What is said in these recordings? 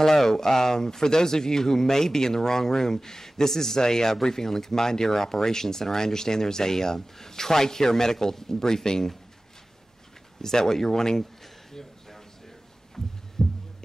Hello. Um, for those of you who may be in the wrong room, this is a uh, briefing on the Combined Air Operations Center. I understand there's a uh, TRICARE medical briefing. Is that what you're wanting?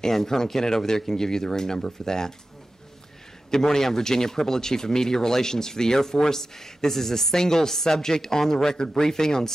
And Colonel Kennett over there can give you the room number for that. Good morning. I'm Virginia Pribble, Chief of Media Relations for the Air Force. This is a single subject on the record briefing on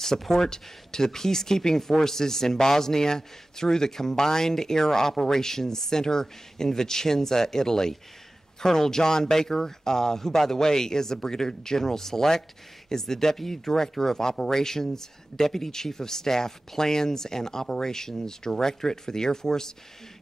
support to the peacekeeping forces in Bosnia through the Combined Air Operations Center in Vicenza, Italy. Colonel John Baker, uh, who, by the way, is the Brigadier General Select, is the Deputy Director of Operations, Deputy Chief of Staff, Plans and Operations Directorate for the Air Force.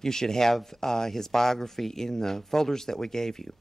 You should have uh, his biography in the folders that we gave you.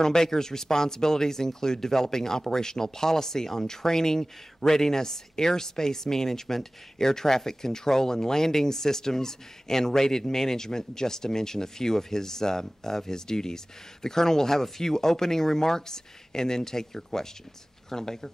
Colonel Baker's responsibilities include developing operational policy on training, readiness, airspace management, air traffic control and landing systems, and rated management, just to mention a few of his, uh, of his duties. The Colonel will have a few opening remarks and then take your questions. Colonel Baker?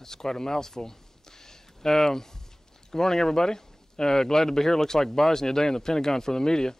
That's quite a mouthful. Um, good morning, everybody. Uh, glad to be here. Looks like Bosnia Day in the Pentagon for the media.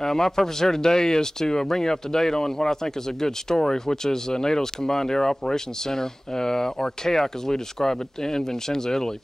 Uh, my purpose here today is to uh, bring you up to date on what I think is a good story, which is uh, NATO's Combined Air Operations Center, uh, or CAOC as we describe it, in Vicenza, Italy.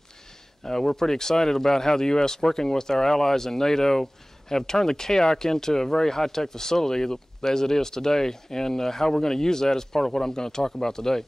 Uh, we're pretty excited about how the U.S., working with our allies in NATO, have turned the CAOC into a very high-tech facility as it is today, and uh, how we're going to use that is part of what I'm going to talk about today.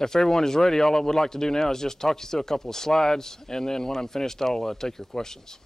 If everyone is ready, all I would like to do now is just talk you through a couple of slides, and then when I'm finished, I'll take your questions.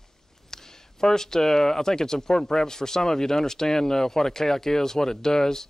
First, uh, I think it's important perhaps for some of you to understand uh, what a CAOC is, what it does.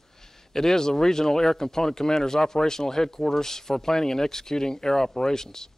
It is the Regional Air Component Commander's operational headquarters for planning and executing air operations.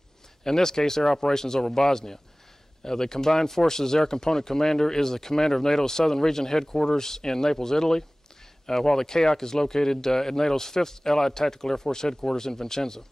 In this case, air operations over Bosnia. Uh, the Combined Forces Air Component Commander is the commander of NATO's Southern Region headquarters in Naples, Italy, uh, while the CAOC is located uh, at NATO's 5th Allied Tactical Air Force headquarters in Vicenza.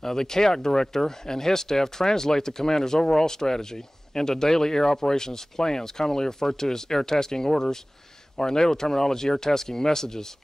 Uh, the CAOC director and his staff translate the commander's overall strategy into daily air operations plans, commonly referred to as air tasking orders, or in NATO terminology, air tasking messages.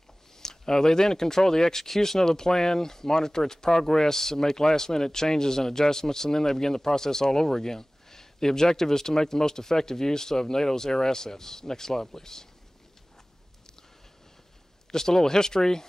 Uh, they then control the execution of the plan, monitor its progress, make last minute changes and adjustments, and then they begin the process all over again. The objective is to make the most effective use of NATO's air assets. Next slide, please. Just a little history.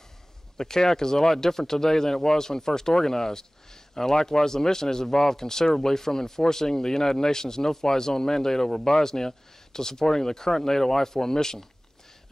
The CAOC is a lot different today than it was when first organized. Uh, likewise, the mission has evolved considerably from enforcing the United Nations no-fly zone mandate over Bosnia to supporting the current NATO IFOR mission.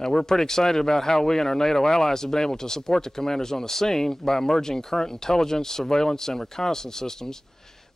Uh, we're pretty excited about how we and our NATO allies have been able to support the commanders on the scene by merging current intelligence, surveillance, and reconnaissance systems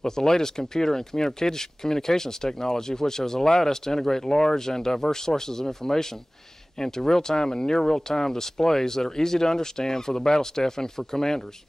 with the latest computer and communica communications technology, which has allowed us to integrate large and diverse sources of information into real-time and near real-time displays that are easy to understand for the battle staff and for commanders.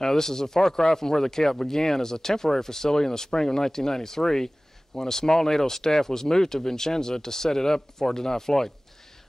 Now, this is a far cry from where the CAOC began as a temporary facility in the spring of 1993 when a small NATO staff was moved to Vicenza to set it up for denied flight.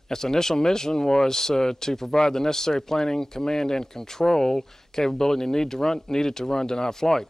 Its initial mission was uh, to provide the necessary planning, command, and control capability need to run, needed to run denied flight.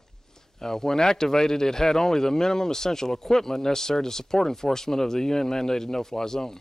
Uh, when activated, it had only the minimum essential equipment necessary to support enforcement of the UN mandated no fly zone.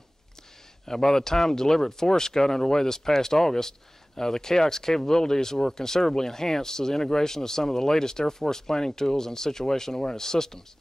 Uh, by the time deliberate force got underway this past August, uh, the CAOC's capabilities were considerably enhanced through the integration of some of the latest Air Force planning tools and situation awareness systems.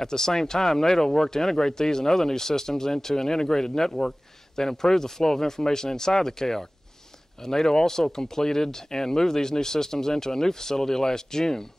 At the same time, NATO worked to integrate these and other new systems into an integrated network that improved the flow of information inside the CAOC. Uh, NATO also completed and moved these new systems into a new facility last June.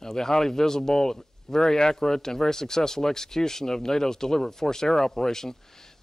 Uh, the highly visible, very accurate, and very successful execution of NATO's deliberate force air operation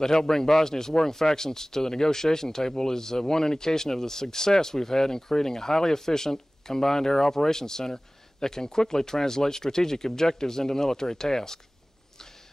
that helped bring Bosnia's warring factions to the negotiation table is uh, one indication of the success we've had in creating a highly efficient combined air operations center that can quickly translate strategic objectives into military tasks.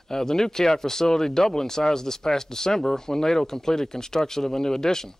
Uh, the new CAOC facility doubled in size this past December when NATO completed construction of a new addition.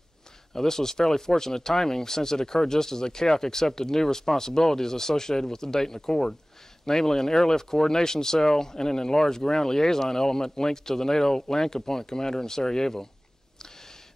Uh, this was fairly fortunate timing since it occurred just as the CAOC accepted new responsibilities associated with the Dayton Accord namely an airlift coordination cell and an enlarged ground liaison element linked to the NATO land component commander in Sarajevo.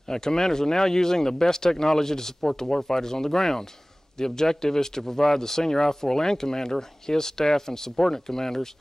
Uh, commanders are now using the best technology to support the warfighters on the ground. The objective is to provide the senior IFOR land commander, his staff, and subordinate commanders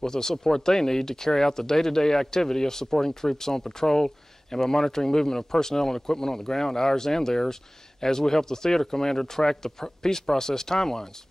with the support they need to carry out the day-to-day -day activity of supporting troops on patrol and by monitoring movement of personnel and equipment on the ground, ours and theirs, as we help the theater commander track the peace process timelines.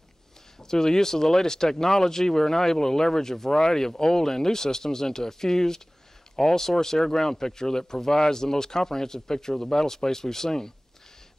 Through the use of the latest technology, we are now able to leverage a variety of old and new systems into a fused, all-source air-ground picture that provides the most comprehensive picture of the battle space we've seen.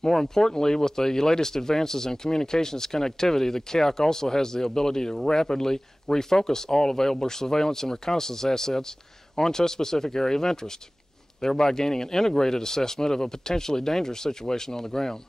More importantly, with the latest advances in communications connectivity, the CAOC also has the ability to rapidly refocus all available surveillance and reconnaissance assets onto a specific area of interest, thereby gaining an integrated assessment of a potentially dangerous situation on the ground.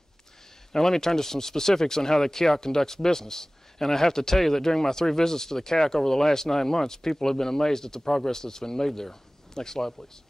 Now let me turn to some specifics on how the CAOC conducts business. And I have to tell you that during my three visits to the CAOC over the last nine months, people have been amazed at the progress that's been made there. Next slide, please.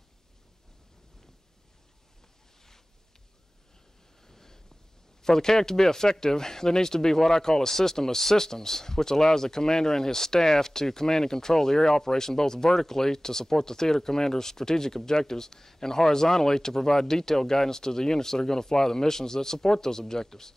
For the CAOC to be effective, there needs to be what I call a system of systems, which allows the commander and his staff to command and control the area operation both vertically to support the theater commander's strategic objectives and horizontally to provide detailed guidance to the units that are going to fly the missions that support those objectives.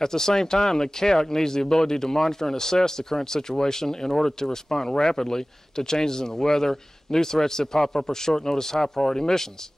At the same time, the CAOC needs the ability to monitor and assess the current situation in order to respond rapidly to changes in the weather, new threats that pop up, or short notice high priority missions.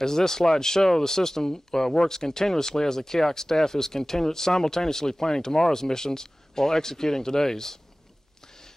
As this slide shows, the system uh, works continuously as the CAOC staff is simultaneously planning tomorrow's missions while executing today's.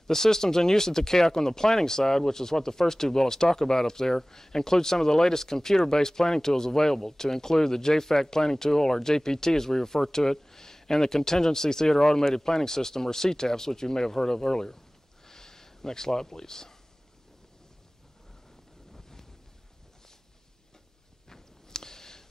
The systems in use at the CAOC on the planning side, which is what the first two bullets talk about up there, include some of the latest computer-based planning tools available, to include the JFAC planning tool, or JPT as we refer to it, and the Contingency Theater Automated Planning System, or CTAPS, which you may have heard of earlier. Next slide, please.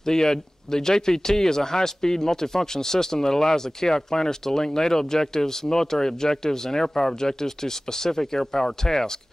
The, uh, the JPT is a high-speed multifunction system that allows the CAOC planners to link NATO objectives, military objectives, and air power objectives to specific air power tasks.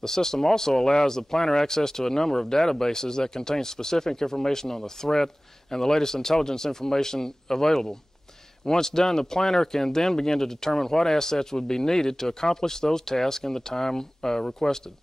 The system also allows the planner access to a number of databases that contain specific information on the threat and the latest intelligence information available. Once done, the planner can then begin to determine what assets would be needed to accomplish those tasks in the time uh, requested.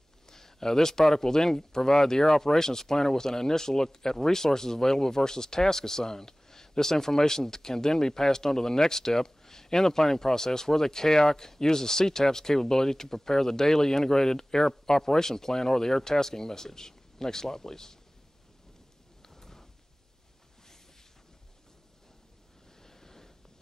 Uh, this product will then provide the Air Operations Planner with an initial look at resources available versus tasks assigned. This information can then be passed on to the next step in the planning process where the CAOC uses CTAP's capability to prepare the daily integrated air operation plan or the air tasking message. Next slide, please.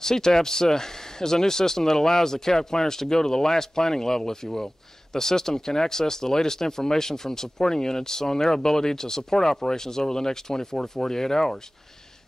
CTAPS uh, is a new system that allows the CAOC planners to go to the last planning level, if you will the system can access the latest information from supporting units on their ability to support operations over the next 24 to 48 hours.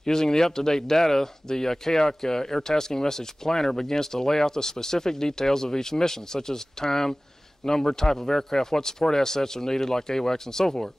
Using the up-to-date data, the uh, CAOC uh, Air Tasking Message Planner begins to lay out the specific details of each mission, such as time, number, type of aircraft, what support assets are needed, like AWACS and so forth.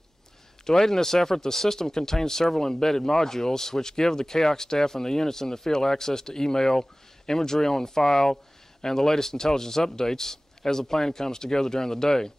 To aid in this effort, the system contains several embedded modules which give the CAOC staff and the units in the field access to email, imagery on file, and the latest intelligence updates as the plan comes together during the day.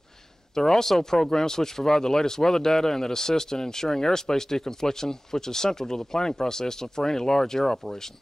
There are also programs which provide the latest weather data and that assist in ensuring airspace deconfliction, which is central to the planning process for any large air operation.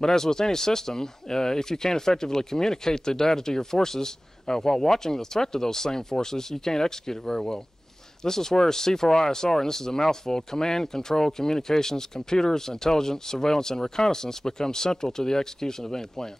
But as with any system, uh, if you can't effectively communicate the data to your forces uh, while watching the threat to those same forces, you can't execute it very well. This is where C4ISR, and this is a mouthful, command, control, communications, computers, intelligence, surveillance, and reconnaissance become central to the execution of any plan.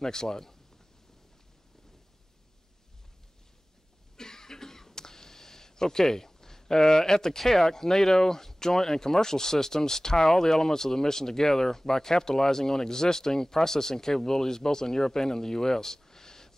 Next slide. Okay. Uh, at the CAOC, NATO, joint, and commercial systems tie all the elements of the mission together by capitalizing on existing processing capabilities both in Europe and in the U.S.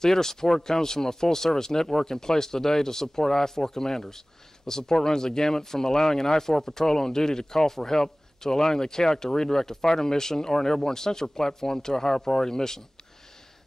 Theater support comes from a full service network in place today to support IFOR commanders. The support runs the gamut from allowing an IFOR patrol on duty to call for help to allowing the CAOC to redirect a fighter mission or an airborne sensor platform to a higher priority mission.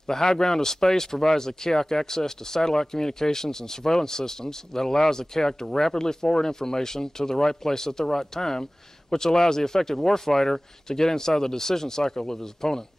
The high ground of space provides the CAOC access to satellite communications and surveillance systems that allows the CAOC to rapidly forward information to the right place at the right time, which allows the affected warfighter to get inside the decision cycle of his opponent.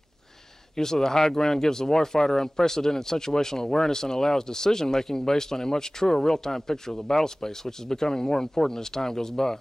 Use of the high ground gives the warfighter unprecedented situational awareness and allows decision making based on a much truer real time picture of the battle space, which is becoming more important as time goes by.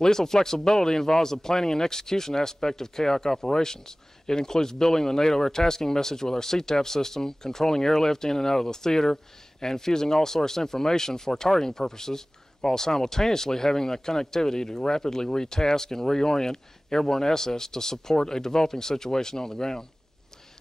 Lethal flexibility involves the planning and execution aspect of CAOC operations. It includes building the NATO air tasking message with our CTAP system, controlling airlift in and out of the theater, and fusing all source information for targeting purposes, while simultaneously having the connectivity to rapidly retask and reorient airborne assets to support a developing situation on the ground.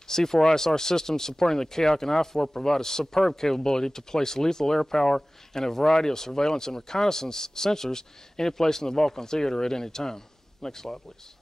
C4ISR systems supporting the CAOC and IFOR provide a superb capability to place lethal air power and a variety of surveillance and reconnaissance sensors any place in the Balkan theater at any time. Next slide, please.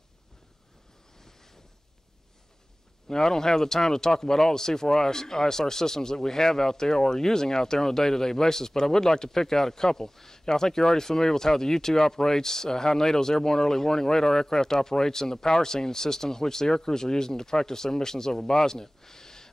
Now, I don't have the time to talk about all the C4 ISR systems that we have out there or using out there on a day-to-day basis, but I would like to pick out a couple. Yeah, I think you're already familiar with how the U-2 operates, uh, how NATO's airborne early warning radar aircraft operates, and the PowerScene systems which the aircrews are using to practice their missions over Bosnia.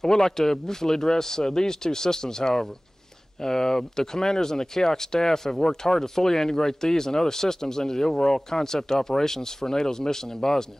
I would like to briefly address uh, these two systems, however. Uh, the commanders and the CAOC staff have worked hard to fully integrate these and other systems into the overall concept operations for NATO's mission in Bosnia.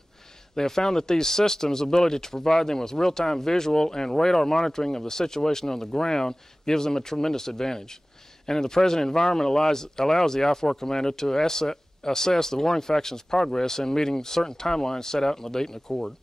They have found that these systems' ability to provide them with real-time visual and radar monitoring of the situation on the ground gives them a tremendous advantage. And in the present environment allows, allows the IFOR commander to ass assess the warring faction's progress in meeting certain timelines set out in the Dayton Accord.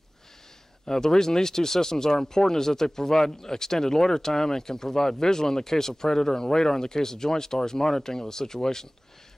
Uh, the reason these two systems are important is that they provide extended loiter time and can provide visual in the case of Predator and radar in the case of Joint Stars monitoring of the situation.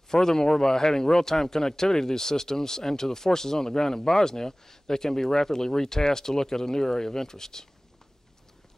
Furthermore, by having real-time connectivity to these systems and to the forces on the ground in Bosnia, they can be rapidly retasked to look at a new area of interest.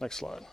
Next slide.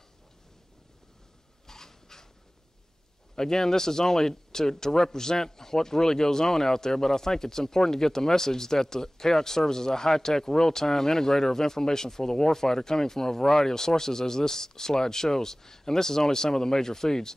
Again, this is only to, to represent what really goes on out there, but I think it's important to get the message that the CAOC serves as a high-tech, real-time integrator of information for the warfighter coming from a variety of sources, as this slide shows. And this is only some of the major feeds.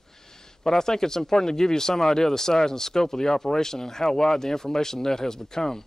But I think it's important to give you some idea of the size and scope of the operation and how wide the information net has become.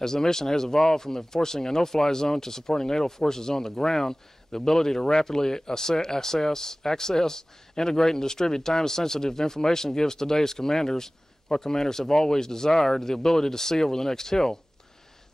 As the mission has evolved from enforcing a no-fly zone to supporting NATO forces on the ground, the ability to rapidly access, access, integrate, and distribute time-sensitive information gives today's commanders what commanders have always desired, the ability to see over the next hill.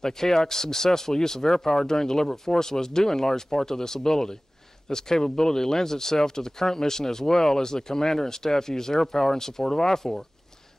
The CAOC's successful use of air power during deliberate force was due in large part to this ability. This capability lends itself to the current mission as well as the commander and staff use air power in support of IFOR.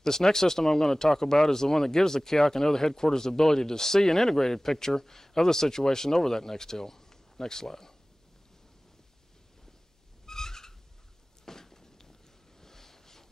This next system I'm going to talk about is the one that gives the CAOC and other headquarters the ability to see an integrated picture of the situation over that next hill. Next slide.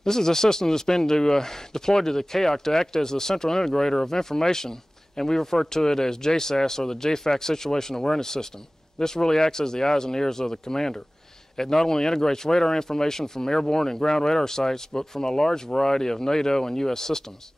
This is a system that's been to, uh, deployed to the CAOC to act as the central integrator of information, and we refer to it as JSAS or the JFAC Situation Awareness System. This really acts as the eyes and ears of the commander. It not only integrates radar information from airborne and ground radar sites, but from a large variety of NATO and U.S. systems.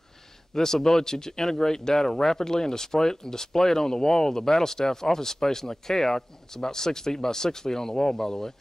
This ability to integrate data rapidly and display, display it on the wall of the battle staff office space in the CAOC, it's about six feet by six feet on the wall, by the way,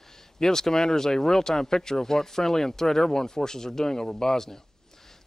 gives commanders a real-time picture of what friendly and threat airborne forces are doing over Bosnia.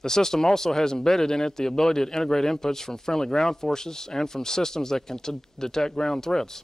The system also has embedded in it the ability to integrate inputs from friendly ground forces and from systems that can detect ground threats.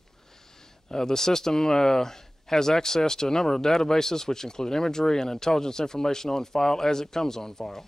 Uh, the system uh, has access to a number of databases which include imagery and intelligence information on file as it comes on file.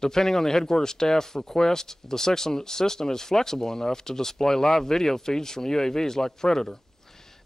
Depending on the headquarters staff request, the system, system is flexible enough to display live video feeds from UAVs like Predator.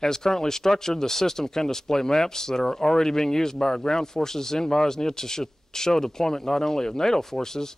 As currently structured, the system can display maps that are already being used by our ground forces in Bosnia to sh show deployment not only of NATO forces,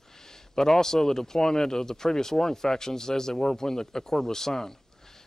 but also the deployment of the previous warring factions as they were when the accord was signed.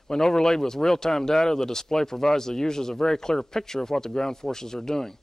When overlaid with real-time data, the display provides the users a very clear picture of what the ground forces are doing.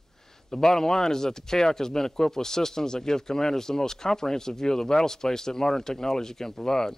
The bottom line is that the CAOC has been equipped with systems that give commanders the most comprehensive view of the battle space that modern technology can provide.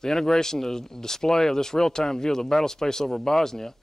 The integration and display of this real-time view of the battle space over Bosnia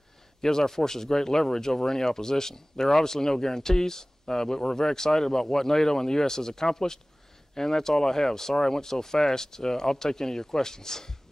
gives our forces great leverage over any opposition. There are obviously no guarantees, uh, but we're very excited about what NATO and the U.S. has accomplished, and that's all I have. Sorry I went so fast. Uh, I'll take any of your questions.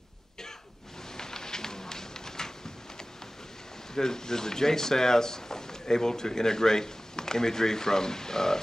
Does, does the JSAS able to integrate imagery from uh,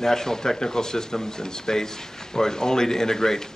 national technical systems and space, or is only to integrate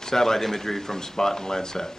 satellite imagery from SPOT and Landsat?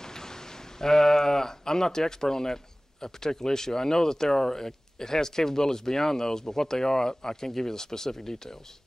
Uh, I'm not the expert on that uh, particular issue. I know that there are, uh, it has capabilities beyond those, but what they are, I can't give you the specific details.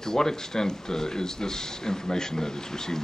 To what extent uh, is this information that is received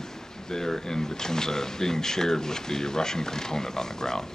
there in Vicenza being shared with the Russian component on the ground?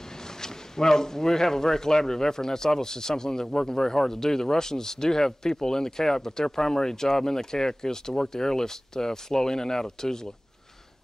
Well, we have a very collaborative effort, and that's obviously something that we're working very hard to do. The Russians do have people in the CAOC, but their primary job in the CAOC is to work the airlift uh, flow in and out of Tuzla.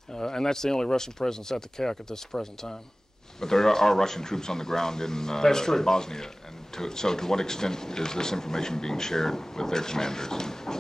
Uh, and that's the only Russian presence at the CAOC at this present time. But there are, Russian troops on the ground in, uh, in Bosnia, to, so to what extent is this information being shared with their commanders?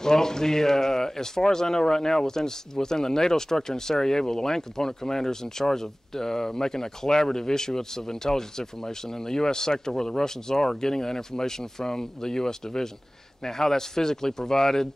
Well, the, uh, as far as I know right now, within, within the NATO structure in Sarajevo, the land component commander is in charge of uh, making a collaborative issuance of intelligence information, and the U.S. sector where the Russians are getting that information from the U.S. division. Now, how that's physically provided,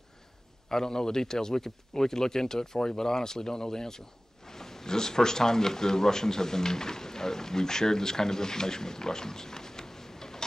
I don't know the details. We could, we could look into it for you, but I honestly don't know the answer. Is this the first time that the Russians have been, uh, we've shared this kind of information with the Russians?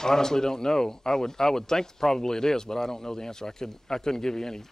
Honestly, don't know. I would, I would think probably it is, but I don't know the answer. I couldn't, I couldn't give you any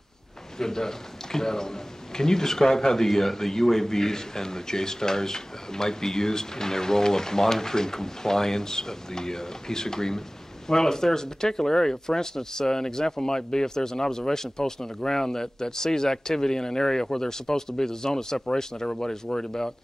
good uh, data on that. Can you describe how the, uh, the UAVs and the JSTARS uh, might be used in their role of monitoring compliance of the uh, peace agreement? Well, if there's a particular area, for instance, uh, an example might be if there's an observation post on the ground that, that sees activity in an area where there's supposed to be the zone of separation that everybody's worried about,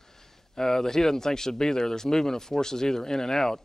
uh, that he doesn't think should be there. There's movement of forces either in and out.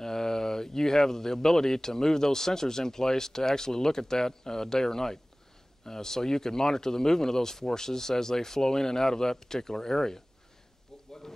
Uh, you have the ability to move those sensors in place to actually look at that uh, day or night. Uh, so you could monitor the movement of those forces as they flow in and out of that particular area.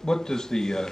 What does the, uh,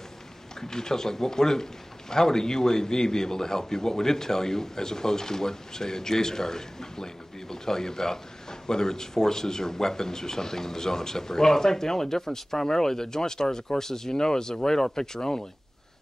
could you tell us, like, what, what is, how would a UAV be able to help you? What would it tell you as opposed to what, say, a JSTARS plane would be able to tell you about, whether it's forces or weapons or something in the zone of separation? Well, I think the only difference primarily that Joint Stars, of course, as you know, is a radar picture only.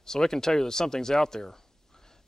So it can tell you that something's out there.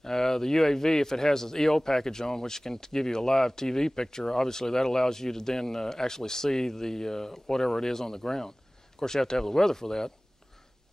Uh, the UAV, if it has an EO package on, which can give you a live TV picture, obviously that allows you to then uh, actually see the uh, whatever it is on the ground. Of course, you have to have the weather for that,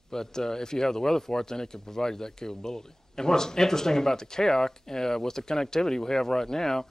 but uh, if you have the weather for it, then it can provide you that capability. And what's interesting about the CAOC, uh, with the connectivity we have right now,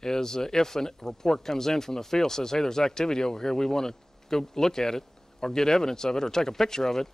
is uh, if a report comes in from the field says, "Hey, there's activity over here. We want to go look at it, or get evidence of it, or take a picture of it."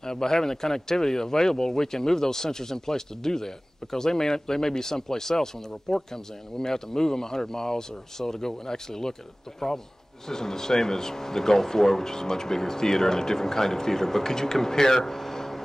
Uh, by having the connectivity available, we can move those sensors in place to do that because they may they may be someplace else when the report comes in. We may have to move them 100 miles or so to go and actually look at it, the problem. This isn't the same as the Gulf War, which is a much bigger theater and a different kind of theater, but could you compare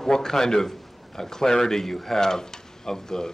what kind of uh, clarity you have of the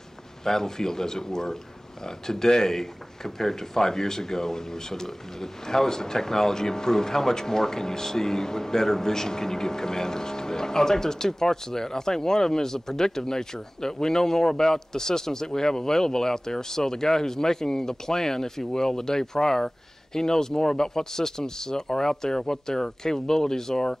battlefield, as it were, uh, today compared to five years ago when you were sort of, you know, the- how has the technology improved? How much more can you see? What better vision can you give commanders? I think there's two parts to that. I think one of them is the predictive nature that we know more about the systems that we have available out there. So the guy who's making the plan, if you will, the day prior, he knows more about what systems are out there, what their capabilities are,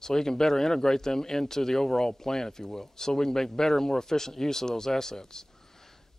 so he can better integrate them into the overall plan, if you will. So we can make better and more efficient use of those assets.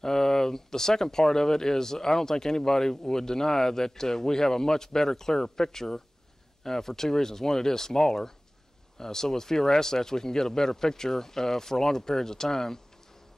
Uh, the second part of it is I don't think anybody would deny that uh, we have a much better, clearer picture uh, for two reasons. One, it is smaller, uh, so with fewer assets, we can get a better picture uh, for longer periods of time.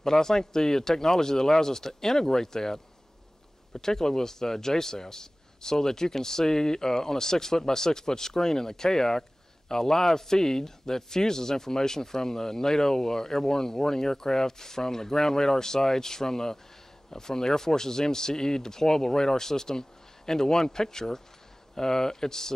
But I think the technology that allows us to integrate that, particularly with uh, JSAS, so that you can see uh, on a six foot by six foot screen in the CAOC a live feed that fuses information from the NATO uh, airborne warning aircraft, from the ground radar sites, from the uh, from the Air Force's MCE deployable radar system into one picture. It's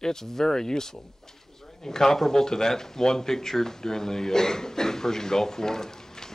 it's very useful. Incomparable to that one picture during the uh, Persian Gulf War?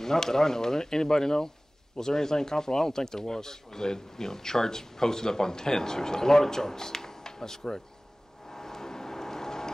Not that I know of. Anybody know? Was there anything comparable? I don't think there was. Was they had, you know, charts posted up on tents or something. A lot of charts. That's correct.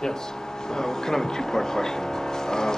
Yes. Uh, kind of a two-part question. Um,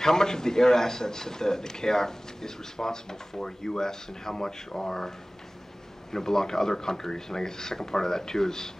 how much of the air assets that the, the CAOC is responsible for U.S. and how much are, you know, belong to other countries? And I guess the second part of that too is,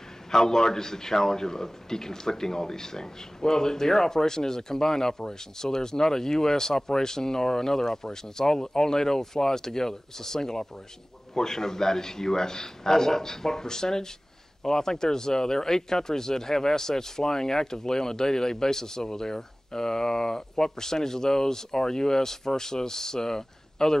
how large is the challenge of, of deconflicting all these things? Well, the, the air operation is a combined operation, so there's not a U.S. operation or another operation. It's all all NATO flies together. It's a single operation. Portion of that is U.S. Oh, assets. what, what percentage? Well, I think there's uh, there are eight countries that have assets flying actively on a day-to-day basis over there. Uh, what percentage of those are U.S. versus uh, other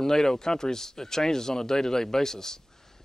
NATO countries? It changes on a day-to-day basis.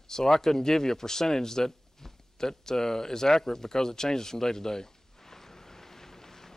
So I couldn't give you a percentage that that uh, is accurate because it changes from day to day.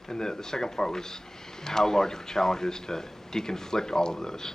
And the, the second part was how large of a challenge is to deconflict all of those.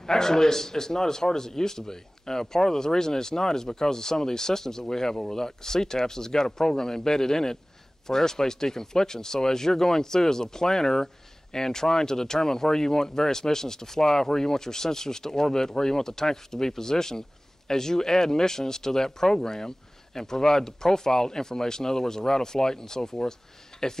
Actually, it's, it's not as hard as it used to be. Uh, part of the reason it's not is because of some of these systems that we have over there. CTAPS has got a program embedded in it for airspace deconfliction. So as you're going through as a planner and trying to determine where you want various missions to fly, where you want your sensors to orbit, where you want the tankers to be positioned, as you add missions to that program and provide the profile information, in other words, the route of flight and so forth, if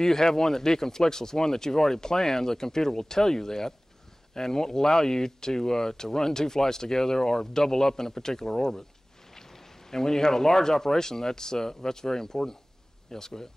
you have one that deconflicts with one that you've already planned, the computer will tell you that and won't allow you to, uh, to run two flights together or double up in a particular orbit. And when you have a large operation, that's, uh, that's very important. Yes, go ahead.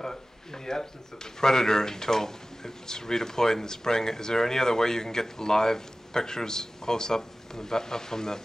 Uh, In the absence of the Predator until it's redeployed in the spring, is there any other way you can get live pictures close up from the, uh, from the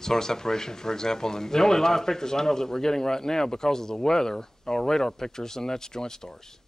zone of separation, for example? in The only live pictures I know that we're getting right now because of the weather are radar pictures, and that's Joint Stars.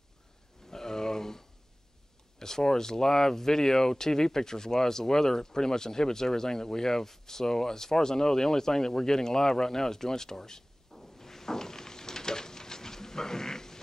Um, as far as live video, TV pictures wise, the weather pretty much inhibits everything that we have. So, as far as I know, the only thing that we're getting live right now is joint stars. In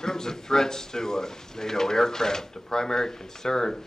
terms of threats to uh, NATO aircraft, the primary concern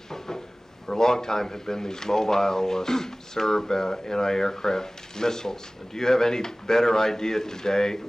for a long time have been these mobile uh, Serb uh, anti-aircraft missiles. Do you have any better idea today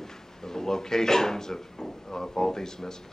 of the locations of, of all these missiles?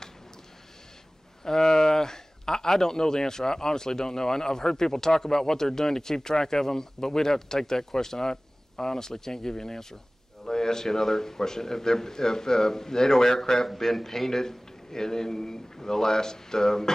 Uh, I, I don't know the answer. I honestly don't know. I, I've heard people talk about what they're doing to keep track of them, but we'd have to take that question. I, I honestly can't give you an answer. Let me ask you another question. Have there, have uh, NATO aircraft been painted in, in the last um,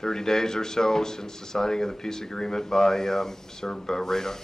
30 days or so since the signing of the peace agreement by um, Serb uh, radar?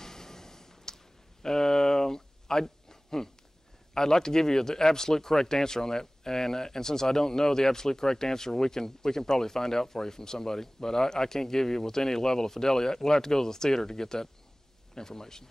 Um, I, hmm, I'd like to give you the absolute correct answer on that, and uh, and since I don't know the absolute correct answer, we can we can probably find out for you from somebody. But I, I can't give you with any level of fidelity. We'll have to go to the theater to get that information.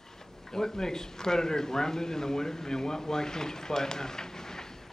What makes Predator grounded in the winter? I mean, why, why can't you fly it now?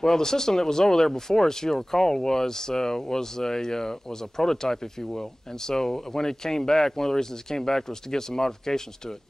Well, the system that was over there before, as you'll recall, was uh, was a uh, was a prototype, if you will. And so when it came back, one of the reasons it came back was to get some modifications to it,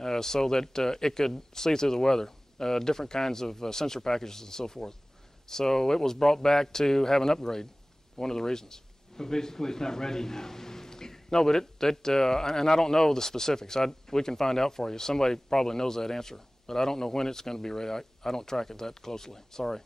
uh, so that uh, it could see through the weather, uh, different kinds of uh, sensor packages and so forth. So it was brought back to have an upgrade. One of the reasons. So basically, it's not ready now. No, but it, it and I don't know the specifics. I, we can find out for you. Somebody probably knows that answer, but I don't know when it's going to be ready. I, I don't track it that closely. Sorry.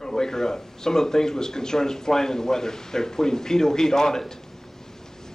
Colonel Baker, uh, some of the things was concerns flying in the weather. They're putting pitot heat on it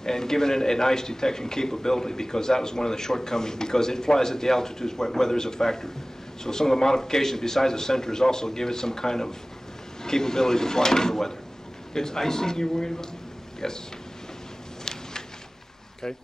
and giving it an ice detection capability because that was one of the shortcomings because it flies at the altitudes where weather is a factor. So some of the modifications besides the centers also give it some kind of capability to fly in the weather. It's icing you're worried about? Yes. Okay.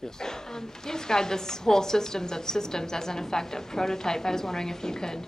Yes. Um, you described this whole systems of systems as an effective prototype. I was wondering if you could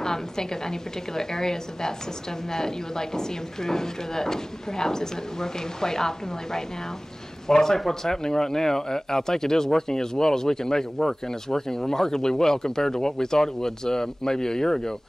um, think of any particular areas of that system that you would like to see improved or that perhaps isn't working quite optimally right now. Well, I think what's happening right now, uh, I think it is working as well as we can make it work, and it's working remarkably well compared to what we thought it would uh, maybe a year ago.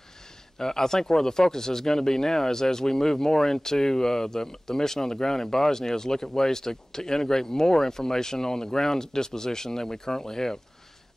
Uh, I think where the focus is going to be now is as we move more into uh, the, the mission on the ground in Bosnia is look at ways to, to integrate more information on the ground disposition than we currently have.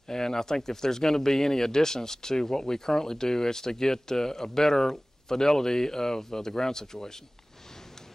And I think if there's going to be any additions to what we currently do, it's to get uh, a better fidelity of uh, the ground situation.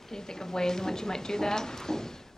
Can you think of ways in which you might do that?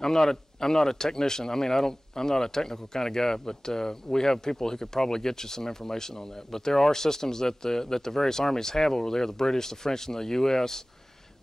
I'm not a I'm not a technician. I mean, I don't. I'm not a technical kind of guy, but uh, we have people who could probably get you some information on that. But there are systems that the that the various armies have over there, the British, the French, and the U.S.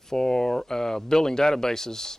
for uh, building databases.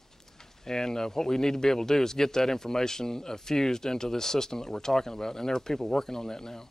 And uh, what we need to be able to do is get that information uh, fused into this system that we're talking about. And there are people working on that now.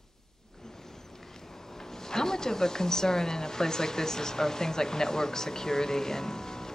How much of a concern in a place like this is, are things like network security and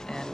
and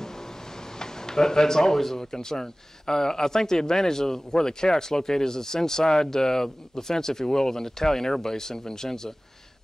that, that's always a concern. Uh, I think the advantage of where the CAOC's located is it's inside uh, the fence, if you will, of an Italian air base in Vicenza.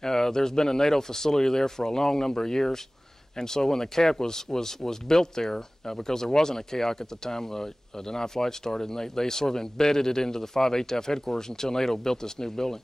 Uh, there's been a NATO facility there for a long number of years. And so when the CAOC was, was, was built there, uh, because there wasn't a CAOC at the time uh, uh, denied flight started, and they, they sort of embedded it into the 5 ATAF headquarters until NATO built this new building.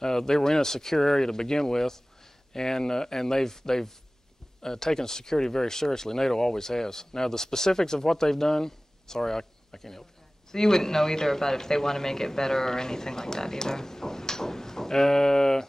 Uh, they were in a secure area to begin with, and, uh, and they've, they've uh, taken security very seriously. NATO always has. Now, the specifics of what they've done, sorry, I, I can't help you. So you wouldn't know either about if they want to make it better or anything like that either? Uh,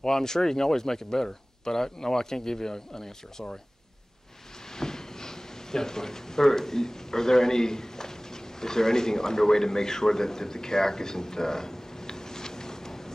well, I'm sure you can always make it better, but I, no, I can't give you a, an answer. Sorry. Yeah, go. Are, are there any, is there anything underway to make sure that, that the CAOC isn't uh,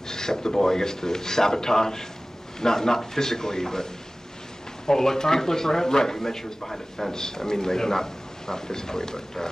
susceptible, I guess, to sabotage? Not, not physically, but Oh, electronically, perhaps? Right, you mentioned it was behind a fence. I mean, like, Yeah. not, not physically, but, uh,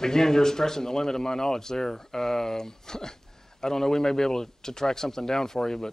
Again, you're stressing the limit of my knowledge there. Um, I don't know. We may be able to, to track something down for you, but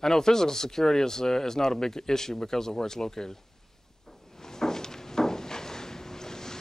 I know physical security is uh, is not a big issue because of where it's located.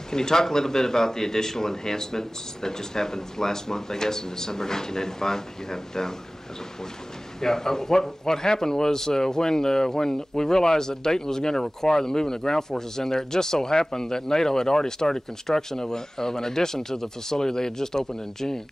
Can you talk a little bit about the additional enhancements that just happened last month, I guess, in December 1995? You have it down as a point. Yeah. Uh, what what happened was uh, when uh, when we realized that Dayton was going to require the movement of ground forces in there, it just so happened that NATO had already started construction of, a, of an addition to the facility they had just opened in June.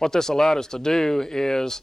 What this allowed us to do is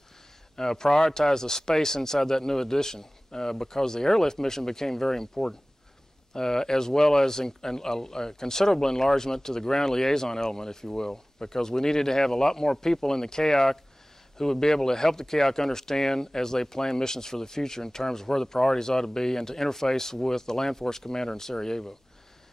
uh, prioritize the space inside that new addition uh, because the airlift mission became very important. uh, as well as in, a, a considerable enlargement to the ground liaison element, if you will, because we needed to have a lot more people in the CAOC who would be able to help the CAOC understand as they plan missions for the future in terms of where the priorities ought to be and to interface with the Land Force Commander in Sarajevo.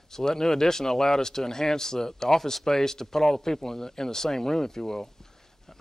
So that new addition allowed us to enhance the, the office space to put all the people in the, in the same room, if you will.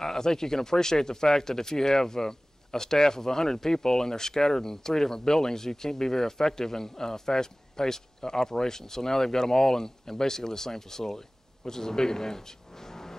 I think you can appreciate the fact that if you have uh, a staff of 100 people and they're scattered in three different buildings, you can't be very effective in uh, fast-paced uh, operations. So now they've got them all in, in basically the same facility, which is a big advantage.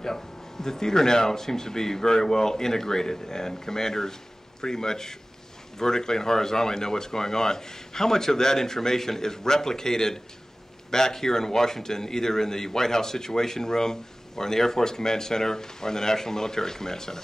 Yeah. The theater now seems to be very well integrated, and commanders pretty much vertically and horizontally know what's going on. How much of that information is replicated back here in Washington, either in the White House Situation Room, or in the Air Force Command Center, or in the National Military Command Center?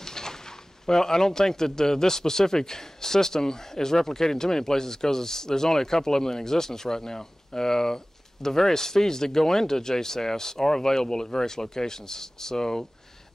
Well, I don't think that uh, this specific system is replicated in too many places because there's only a couple of them in existence right now. Uh, the various feeds that go into JSAS are available at various locations. So,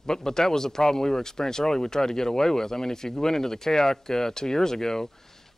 but but that was the problem we were experiencing earlier. We tried to get away with. I mean, if you went into the CAOC uh, two years ago,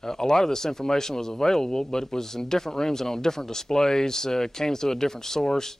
uh, a lot of this information was available, but it was in different rooms and on different displays. Uh, came through a different source.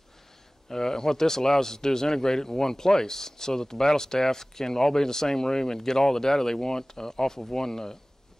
Uh, and what this allows us to do is integrate it in one place so that the battle staff can all be in the same room and get all the data they want uh, off of one, uh,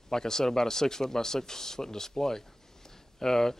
like I said, about a six foot by six foot display. Uh,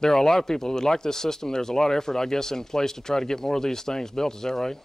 there are a lot of people who would like this system. There's a lot of effort, I guess, in place to try to get more of these things built. Is that right?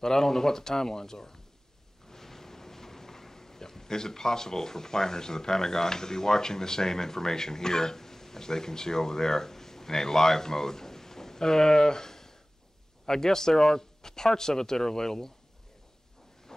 But I don't know what the timelines are. Is it possible for planners of the Pentagon to be watching the same information here as they can see over there in a live mode? I guess there are parts of it that are available.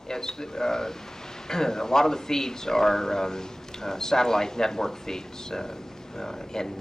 Yes, uh, a lot of the feeds are um, uh, satellite network feeds, uh, uh, and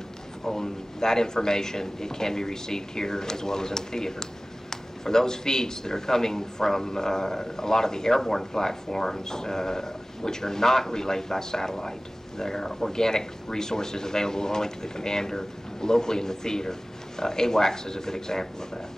on that information, it can be received here as well as in theater. For those feeds that are coming from uh, a lot of the airborne platforms, uh, which are not relayed by satellite, there are organic resources available only to the commander locally in the theater. AWACS is a good example of that.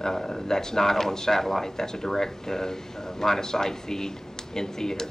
Uh, that's not on satellite. That's a direct uh, uh, line of sight feed in theater.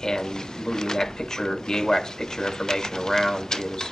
And moving that picture, the AWACS picture information around is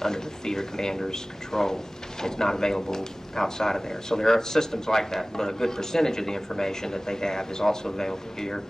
under the theater commander's control. It's not available outside of there. So there are systems like that, but a good percentage of the information that they have is also available here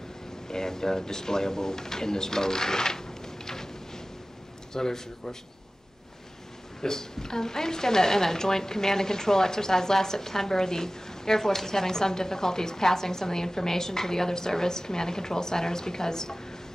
and uh, displayable in this mode here. Does that answer your question? Yes. Um, I understand that in a joint command and control exercise last September, the Air Force was having some difficulties passing some of the information to the other service command and control centers because,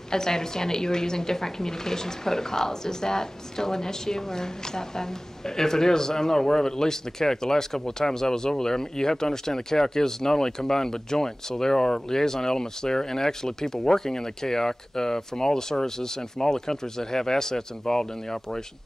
as I understand it, you were using different communications protocols. Is that still an issue, or has that been? If it is, I'm not aware of it, at least in the CAOC. The last couple of times I was over there, I mean, you have to understand the CAOC is not only combined but joint. So there are liaison elements there, and actually people working in the CAOC uh, from all the services and from all the countries that have assets involved in the operation.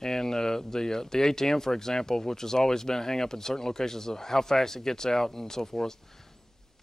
And uh, the uh, the ATM, for example, which has always been a hang up in certain locations of how fast it gets out and so forth,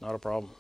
not a problem.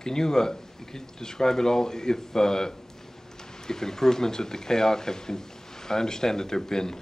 Can you, uh, can you describe it all, if, uh, if improvements at the CAOC have, been- I understand that there've been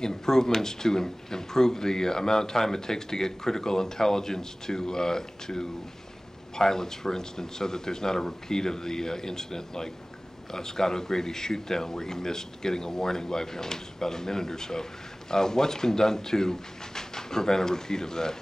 improvements to im- improve the uh, amount of time it takes to get critical intelligence to, uh, to pilots, for instance, so that there's not a repeat of the incident like uh, Scott O'Grady's shoot down where he missed getting a warning by apparently just about a minute or so. Uh, What's been done to prevent a repeat of that?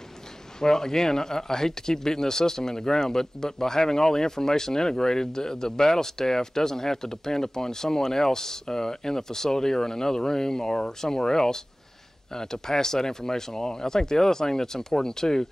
Well, again, I, I hate to keep beating this system in the ground, but, but by having all the information integrated, the, the battle staff doesn't have to depend upon someone else uh, in the facility or in another room or somewhere else uh, to pass that information along. I think the other thing that's important too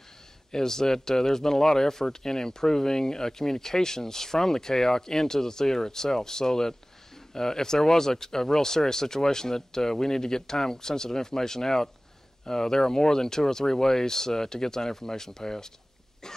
is that uh, there's been a lot of effort in improving uh, communications from the CAOC into the theater itself so that uh, if there was a, a real serious situation that uh, we need to get time sensitive information out, uh, there are more than two or three ways uh, to get that information passed.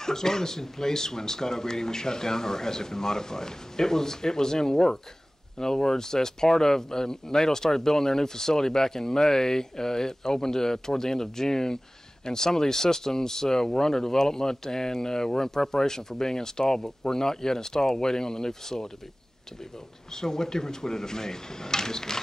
Was all this in place when Scott O'Grady was shut down, or has it been modified? It was it was in work. In other words, as part of uh, NATO started building their new facility back in May. Uh, it opened uh, toward the end of June, and some of these systems uh, were under development and uh, were in preparation for being installed, but were not yet installed, waiting on the new facility to be to be built. So what difference would it have made in this case?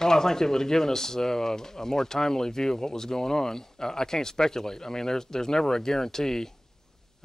Well, I think it would have given us uh, a more timely view of what was going on. Uh, I can't speculate. I mean, there's there's never a guarantee,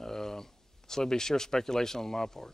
uh, so it'd be sheer speculation on my part.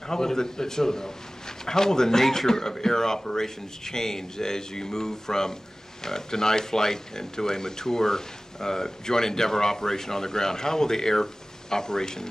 How but will it the, it should have. how will the nature of air operations change as you move from uh, denied flight to a mature uh, joint endeavor operation on the ground? How will the air operation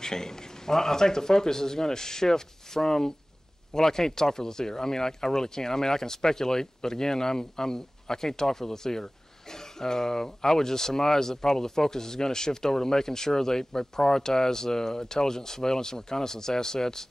change? Well, I think the focus is going to shift from, well, I can't talk for the theater. I mean, I, I really can't. I mean, I can speculate, but again, I'm, I'm, I can't talk for the theater. Uh, I would just surmise that probably the focus is going to shift over to making sure they, prioritize uh, intelligence, surveillance, and reconnaissance assets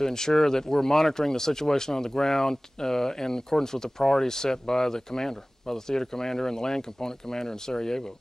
to ensure that we're monitoring the situation on the ground uh, in accordance with the priorities set by the commander, by the theater commander and the land component commander in Sarajevo.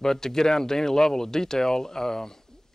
But to get down to any level of detail, uh,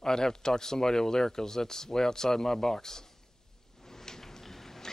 I'd have to talk to somebody over there because that's way outside my box.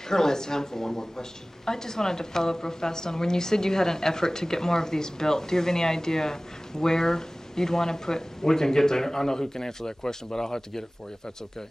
Colonel has time for one more question. I just wanted to follow up real fast on when you said you had an effort to get more of these built. Do you have any idea where you'd want to put? We can get there. I know who can answer that question, but I'll have to get it for you if that's okay.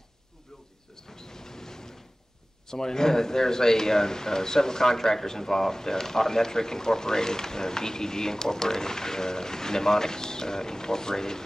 Somebody know? There's a, uh, uh, several contractors involved, uh, Autometric Incorporated, uh, BTG Incorporated, uh, Mnemonics uh, Incorporated,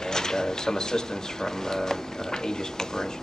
and uh, some assistance from Aegis Corporation.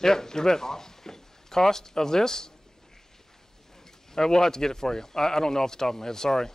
Yeah, you bet. Cost of this? Uh, we'll have to get it for you. I, I don't know off the top of my head. Sorry.